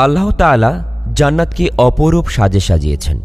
আল্লাহ তাআলা জান্নাতকে অপরূপ সাজে সাজিয়েছেন।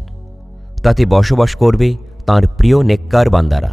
তাতে বসবাস করবে তার প্রিয় নেককার বান্দারা।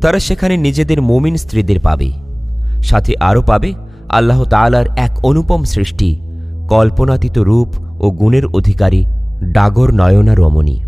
তারা সেখানে নিজেদের মুমিন স্ত্রীদের পাবে। সাথে আরও পাবে আল্লাহ তাআলার এক অনুপম সৃষ্টি, কল্পনাতীত রূপ ও গুণের অধিকারী ডাগর নয়না রমণী।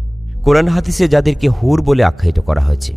কোরআন হাদিসে যাদেরকে হুর বলে আখ্যায়িত করা হয়েছে,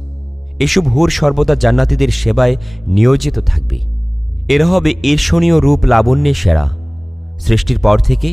এসব হুর সর্বদা জান্নাতীদের সেবায় নিয়োজিত থাকবে। এরা হবে ঈর্ষণীয় রূপ লাবণ্যে সেরা। সৃষ্টির পর থেকে,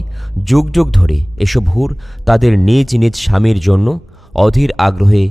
যুগ যুগ ধরে এসব হুর তাদের নিজ নিজ স্বামীর জন্য অধীর আগ্রহে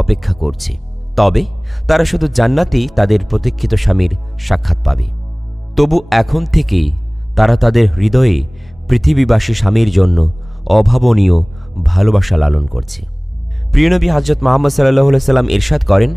অপেক্ষা করছে। তবে তারা শুধু জান্নাতেই তাদের প্রতীক্ষিত স্বামীর সাক্ষাৎ পাবে। তবু এখন থেকেই তারা তাদের হৃদয়ে পৃথিবীবাসী স্বামীর জন্য অভাবনীয় ভালোবাসা লালন করছে। প্রিয়নবী হজরত মোহাম্মদ সাল্লাহ সাল্লাম ইরশাদ করেন,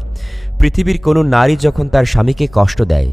পৃথিবীর কোনো নারী যখন তার স্বামীকে কষ্ট দেয়,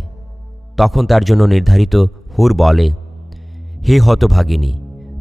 তখন তার জন্য নির্ধারিত হুর বলে হে হতভাগিনী,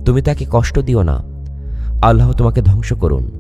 তুমি তাকে কষ্ট দিও না। আল্লাহ তোমাকে ধ্বংস করুন।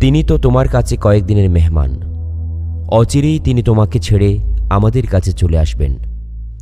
তিনি তো তোমার কাছে কয়েকদিনের মেহমান। অচিরেই তিনি তোমাকে ছেড়ে আমাদের কাছে চলে আসবেন।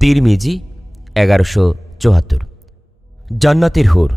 তিরমিজি, এগারোশো চুয়াত্তর। জান্নাতের হুর,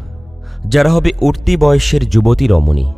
যারা হবে উঠতি বয়সের যুবতী রমণী।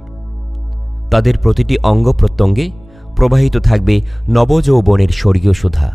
তাদের প্রতিটি অঙ্গ প্রত্যঙ্গে প্রবাহিত থাকবে নবযৌবনের স্বর্গীয় সুধা।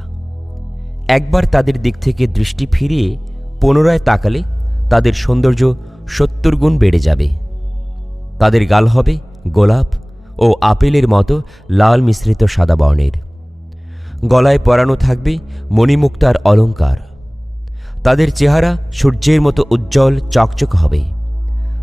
একবার তাদের দিক থেকে দৃষ্টি ফিরিয়ে পুনরায় তাকালে তাদের সৌন্দর্য সত্তর গুণ বেড়ে যাবে। তাদের গাল হবে গোলাপ ও আপেলের মতো লাল মিশ্রিত সাদা বর্ণের। গলায় পরানো থাকবে মণিমুক্তার অলঙ্কার তাদের চেহারা সূর্যের মতো উজ্জ্বল, চকচক হবে।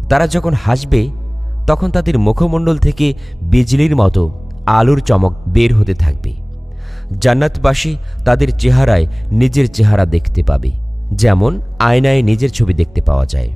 তারা যখন হাসবে, তখন তাদের মুখমণ্ডল থেকে বিজলির মতো আলোর চমক বের হতে থাকবে। জান্নাতবাসী তাদের চেহারায় নিজের চেহারা দেখতে পাবে। যেমন আয়নায় নিজের ছবি দেখতে পাওয়া যায়।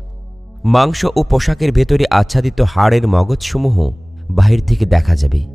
মাংস ও পোশাকের ভেতরে আচ্ছাদিত হাড়ের মগজসমূহ বাহির থেকে দেখা যাবে।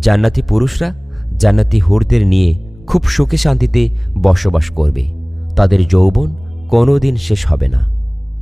জান্নাতি পুরুষরা জান্নাতি হুরদের নিয়ে খুব সুখে শান্তিতে বসবাস করবে। তাদের যৌবন কোনোদিন শেষ হবে না।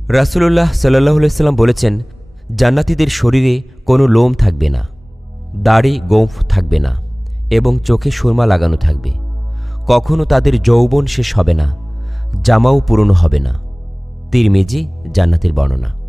রাসুলুল্লাহ সাল্লাহ সাল্লাম বলেছেন, জান্নাতিদের শরীরে কোনো লোম থাকবে না, দাড়ি, গোঁফ থাকবে না এবং চোখে সুরমা লাগানো থাকবে। কখনো তাদের যৌবন শেষ হবে না জামাও পূরণ হবে না। তিরমিজি জান্নাতের বর্ণনা।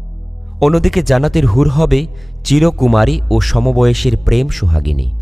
অন্যদিকে জান্নাতের হুর হবে চিরকুমারী ও সমবয়সের প্রেম সোহাগিনী।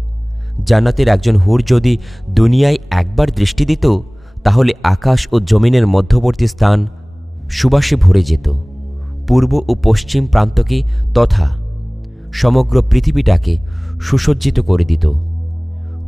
জান্নাতের একজন হুর যদি দুনিয়ায় একবার দৃষ্টি দিত, তাহলে আকাশ ও জমিনের মধ্যবর্তী স্থান সুবাসে ভরে যেত। পূর্ব ও পশ্চিম প্রান্তকে তথা সমগ্র পৃথিবীটাকে সুসজ্জিত করে দিত।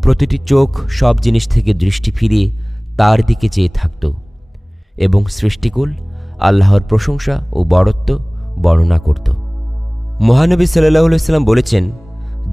প্রতিটি চোখ সব জিনিস থেকে দৃষ্টি ফিরিয়ে তার দিকে চেয়ে থাকত। এবং সৃষ্টিকুল, আল্লাহর প্রশংসা ও বরত্ব বর্ণনা করত। মহানবী সাল্লাহ সাল্লাম বলেছেন,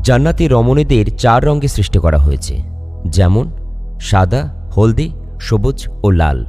জান্নাতি রমণীদের চার রঙে সৃষ্টি করা হয়েছে, যেমন সাদা, হলদি, সবুজ ও লাল।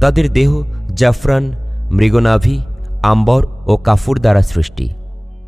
তাদের দেহ জাফরান, মৃগনাভি, আম্বর ও কাফুর দ্বারা সৃষ্টি।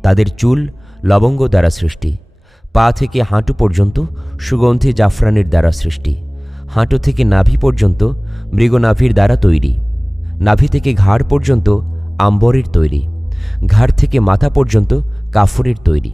তাদের চুল লবঙ্গ দ্বারা সৃষ্টি। পা থেকে হাঁটু পর্যন্ত সুগন্ধি জাফরানের দ্বারা সৃষ্টি। হাঁটু থেকে নাভি পর্যন্ত মৃগনাভির দ্বারা তৈরি। নাভি থেকে ঘাড় পর্যন্ত আম্বরের তৈরি। ঘাড় থেকে মাথা পর্যন্ত কাফরের তৈরি।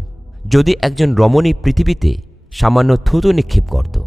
যদি একজন রমণী পৃথিবীতে সামান্য থুতু নিক্ষেপ করত,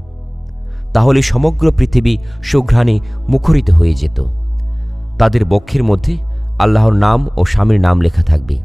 তাহলে সমগ্র পৃথিবী সুঘ্রাণে মুখরিত হয়ে যেত। তাদের বক্ষের মধ্যে আল্লাহর নাম ও স্বামীর নাম লেখা থাকবে।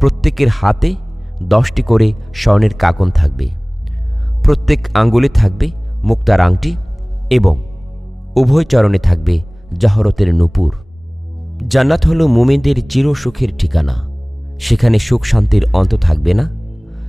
প্রত্যেকের হাতে দশটি করে স্বর্ণের কাকন থাকবে। প্রত্যেক আঙ্গুলে থাকবে মুক্তার আংটি এবং উভয় চরণে থাকবে জাহরতের নূপুর। জান্নাত হল মুমিনদের চিরসুখের ঠিকানা। সেখানে সুখ শান্তির অন্ত থাকবে না।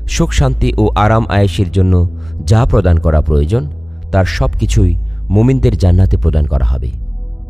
সুখ শান্তি ও আরাম আয়েসের জন্য যা প্রদান করা প্রয়োজন, তার সব কিছুই মুমিনদের জান্নাতে প্রদান করা হবে।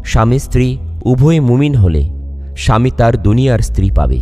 স্বামী স্ত্রী উভয়ে মুমিন হলে স্বামী তার দুনিয়ার স্ত্রী পাবে।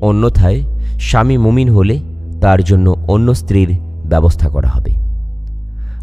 অন্যথায় স্বামী মুমিন হলে তার জন্য অন্য স্ত্রীর ব্যবস্থা করা হবে।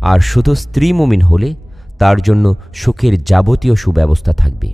আর শুধু স্ত্রী মুমিন হলে তার জন্য সুখের যাবতীয় সুব্যবস্থা থাকবে।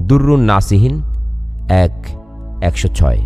দুর্রুন নাসিহীন, এক, একশো ছয়।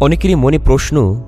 অনেকেরই মনে প্রশ্ন,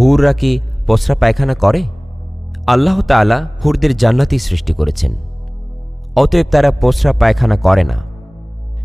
হুররা কি পসরা পায়খানা করে? আল্লাহ তালা হুরদের জান্নাতি সৃষ্টি করেছেন। অতএব তারা পসরা পায়খানা করে না।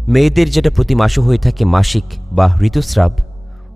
মেয়েদের যেটা প্রতি মাসে হয়ে থাকে মাসিক বা ঋতুস্রাব,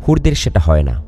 হুরদের সেটা হয় না।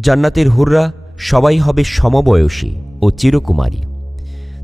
জান্নাতের হুররা সবাই হবে সমবয়সী ও চিরকুমারী।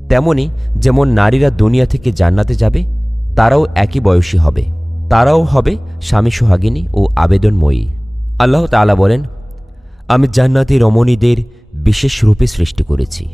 তেমনি যেমন নারীরা দুনিয়া থেকে জান্নাতে যাবে, তারাও একই বয়সী হবে। তারাও হবে স্বামী সোহাগিনী ও আবেদনময়ী। আল্লাহ তাআলা বলেন, আমি জান্নাতি রমণীদের বিশেষ রূপে সৃষ্টি করেছি।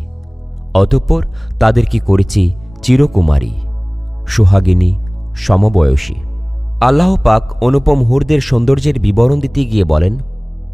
অতঃপর তাদের কি করেছি? চিরকুমারী, সোহাগিনী, সমবয়সী। আল্লাহ পাক অনুপম হুরদের সৌন্দর্যের বিবরণ দিতে গিয়ে বলেন,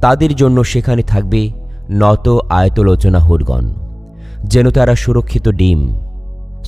তাদের জন্য সেখানে থাকবে নত আয়তলোচনা হুরগণ। যেন তারা সুরক্ষিত ডিম।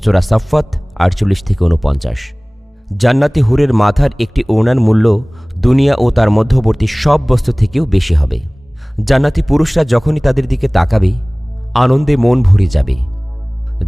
সোরা সাফাত আটচল্লিশ থেকে উনপঞ্চাশ জান্নাতি হুরের মাথার একটি ওনার মূল্য দুনিয়া ও তার মধ্যবর্তী সব বস্তু থেকেও বেশি হবে। জান্নাতি পুরুষরা যখনই তাদের দিকে তাকাবে, আনন্দে মন ভরে যাবে।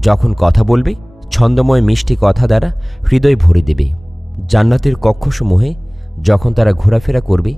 যখন কথা বলবে, ছন্দময় মিষ্টি কথা দ্বারা হৃদয় ভরে দেবে। জান্নাতের কক্ষসমূহে যখন তারা ঘোরাফেরা করবে,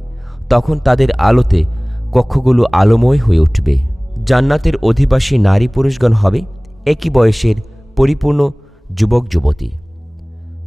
তখন তাদের আলোতে কক্ষগুলো আলোময় হয়ে উঠবে। জান্নাতের অধিবাসী নারী পুরুষগণ হবে একই বয়সের পরিপূর্ণ যুবক, যুবতী।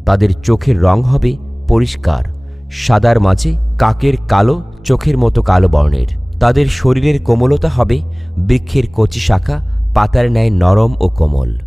তাদের চোখের রং হবে পরিষ্কার, সাদার মাঝে কাকের কালো, চোখের মতো কালো বর্ণের। তাদের শরীরের কোমলতা হবে বৃক্ষের কচি শাখা, পাতার ন্যায় নরম ও কোমল।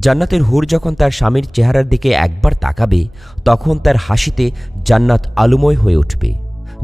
জান্নাতের হুর যখন তার স্বামীর চেহারার দিকে একবার তাকাবে, তখন তার হাসিতে জান্নাত আলুময় হয়ে উঠবে।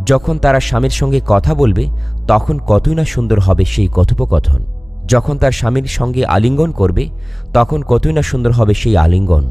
যখন তারা স্বামীর সঙ্গে কথা বলবে, তখন কতই না সুন্দর হবে সেই কথোপকথন। যখন তার স্বামীর সঙ্গে আলিঙ্গন করবে, তখন কতই না সুন্দর হবে সেই আলিঙ্গন।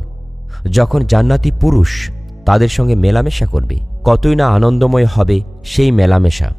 যখন জান্নাতি পুরুষ তাদের সঙ্গে মেলামেশা করবে, কতই না আনন্দময় হবে সেই মেলামেশা।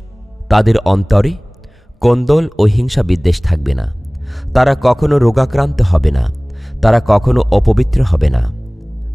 তাদের অন্তরে কোন্দল ও হিংসা বিদ্বেষ থাকবে না। তারা কখনো রোগাক্রান্ত হবে না। তারা কখনো অপবিত্র হবে না।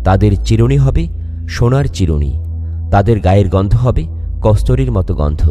তাদের চিরুনি হবে সোনার চিরুনি। তাদের গায়ের গন্ধ হবে কস্তরীর মতো গন্ধ।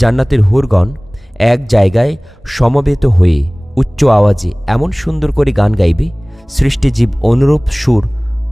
জান্নাতের হুরগণ এক জায়গায় সমবেত হয়ে উচ্চ আওয়াজে এমন সুন্দর করে গান গাইবে, সৃষ্টিজীব অনুরূপ সুর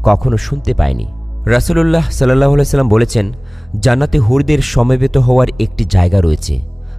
কখনো শুনতে পায়নি। রাসুলুল্লাহ সাল্লাহ সাল্লাম বলেছেন, জান্নাতে হুরদের সমবেত হওয়ার একটি জায়গা রয়েছে।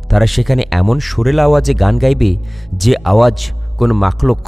তারা সেখানে এমন সুরেল আওয়াজে গান গাইবে যে আওয়াজ কোনো মাকলক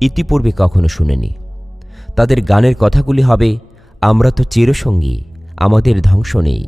ইতিপূর্বে কখনো শুনেনি। তাদের গানের কথাগুলি হবে, আমরা তো চিরসঙ্গী, আমাদের ধ্বংস নেই।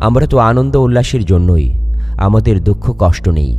আমরা তো আনন্দ উল্লাসের জন্যই, আমাদের দুঃখ কষ্ট নেই।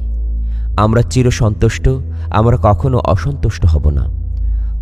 আমরা চিরসন্তুষ্ট আমরা কখনো অসন্তুষ্ট হব না।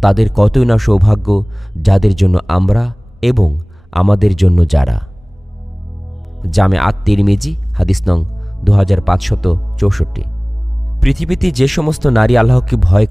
তাদের কতই না সৌভাগ্য, যাদের জন্য আমরা এবং আমাদের জন্য যারা। জামে আত্মির মেজি হাদিস নং দু হাজার পাঁচশত চৌষট্টি। পৃথিবীতে যে সমস্ত নারী আল্লাহকে ভয়